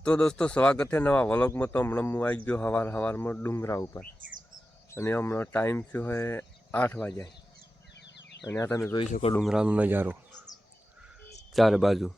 તો દોસ્તો, સ્વાગત છે નવા વ્લોગમાં તો હમણાં હું આવી ગયો સવાર સવારમાં ડુંગરા ઉપર. અને હમણાં ટાઈમ થયો હોય આઠ વાગ્યા અને આ તમે જોઈ શકો ડુંગરાનો નજારો. ચારે બાજુ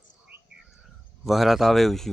વહરાત આવે એવું છે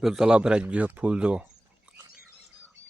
પેલું તલાવ ભરાઈ ગયો ફૂલ જુઓ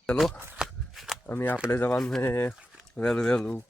ચલો, અમે આપણે જવાનું છે વહેલું વહેલું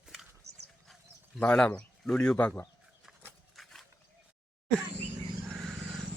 ભાડામાં દોડિયું ભાગવા.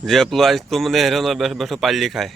જે પેલું આજ તું મને હેરાનો બેઠો બેઠો પાલી ખાય.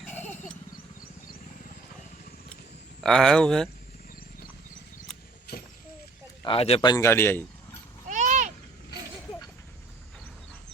આ હા હું હે? આ જે પાંચ ગાડી આવી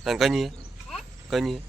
તને કની કની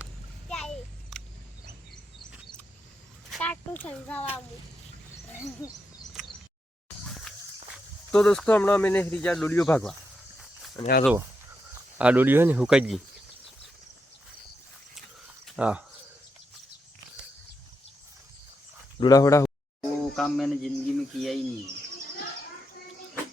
કાટું સમજાવવાનું તો દોસ્તો, હમણાં અમે નીકળી ગયા ડોડીઓ ભાગવા. અને આ જો આ ડોડીઓ છે ને હુકાઈ ગઈ. હા डूढ़ा फोड़ा वो काम मैंने जिंदगी में किया ही नहीं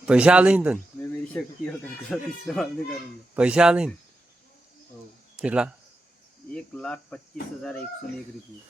पैसा आ लें तन मैं मेरी शक्ति और करके इस्तेमाल नहीं करूँगा पैसा आ लें कितना एक लाख पच्चीस हजार एक सौ एक रुपये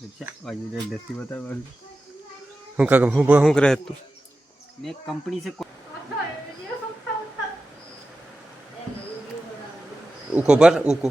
अच्छा भाई दस्ती बता भाई हूँ का हूँ हूँ करे तू मैं कंपनी से ઉકો પર ઉકો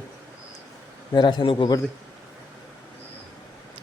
મેરા છે ઉકો પર દે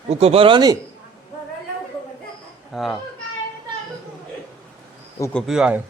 ઉકો ભરવાની હા ઉકો પીવા આવ્યો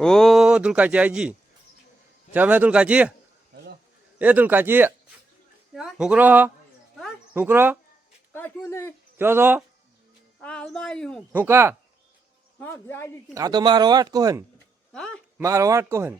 ઓ દુલકાચી આજી ચમ દુલકાચી એ દુલકાચી હુકરો હો હુકરો ચો અલમારી હું કા આ તો મારો વાટ કોહન મારો વાટ કોહન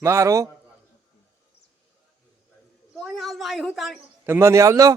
મારો તો અહીંયા અલમારી તો મને આવ દો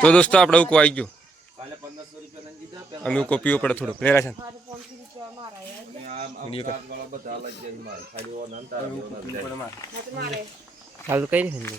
તો દોસ્તો આપણે ઉકો આવી ગયો અમે ઉકો પીવો પડે થોડો પ્લેરા છે ચાલુ કઈ રીતે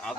આપ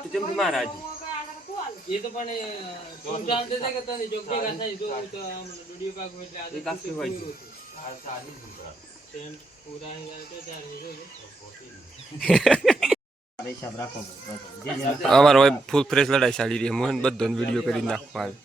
અમારો ફૂલ ફ્રેશ લડાઈ ચાલી રહી મોહન બધો વીડિયો કરી નાખવા આવે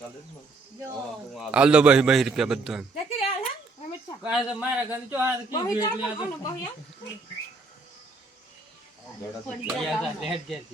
આલો બહી બહી રૂપિયા બધો મારા ઘર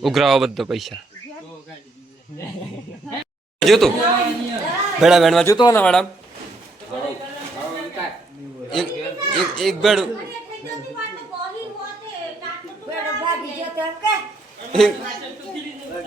ઉઘરાવો બધો પૈસા. જોતું? ભેડા ભેડમાં જોતો ને મેડમ એક એક ભેડ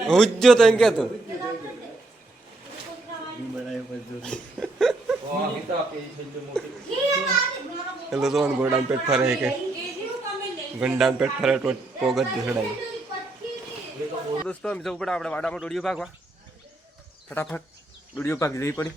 હું જ જોતો એમ કેતો. એટલે તો ગોડાન પેટ ફરે કે. ગંડાન પેટ ફરે તો પોગ જ દેખાડાય દોસ્તો અમે જવું પડે આપણે વાડામાં દોડીઓ ભાગવા. ફટાફટ દોડીઓ ભાગી જવી પડી.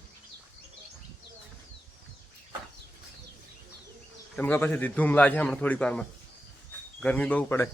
કેમ કે પછી ધૂમ લાગે હમણાં થોડીક વારમાં. ગરમી બહુ પડે.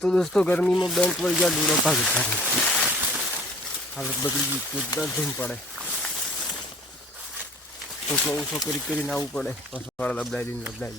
તો દોસ્તો, ગરમીમાં બેંક વળી ગયા ડૂડો ભાગ થાય. હાલત બગડી ગઈ જોરદાર ધૂમ પડે. ઊંચો ઓછો કરી કરીને આવવું પડે. પાછો વાળા લબડાઈ દઈને લબડાઈ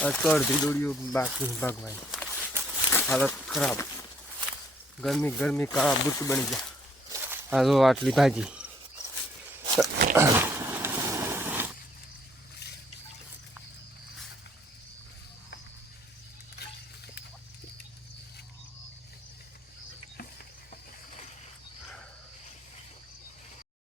દઈને તો અડધી દોડીઓ બાકી ભાગવાય હાલત ખરાબ. ગરમી ગરમી, કાળા બુટ બની ગયા. આ જો આટલી ભાજી.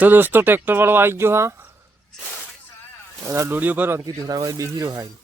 તો દોસ્તો ટ્રેક્ટર વાળો આવી ગયો હા. અને આ દોડીઓ ભરવાનું કીધું તારા બેસી રહ્યો હાઈ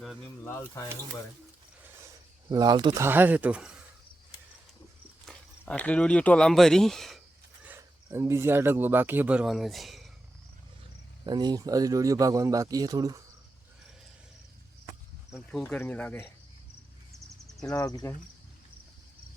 ગરમીમાં લાલ થાય શું ભરે લાલ તો થાય છે તો. આટલી ડોડીઓ ટોલામ ભરી અને બીજી આ ડગલો બાકી છે ભરવાનો છે અને હજી ડોડીઓ ભાગવાનું બાકી છે થોડું. પણ ફૂલ ગરમી લાગે. કેટલા વાગી જાય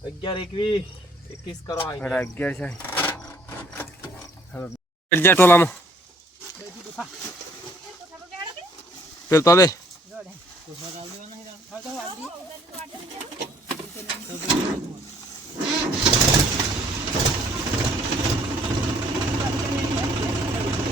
અગિયાર એકવીસ. એકવીસ કરો અગિયાર છે. હાલો જા ટોલામાં. પેલ તો બે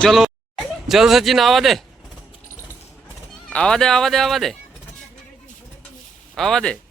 ચલો. ચલ સચિન, આવા દે. આવા દે આવા દે આવા દે. આવા દે.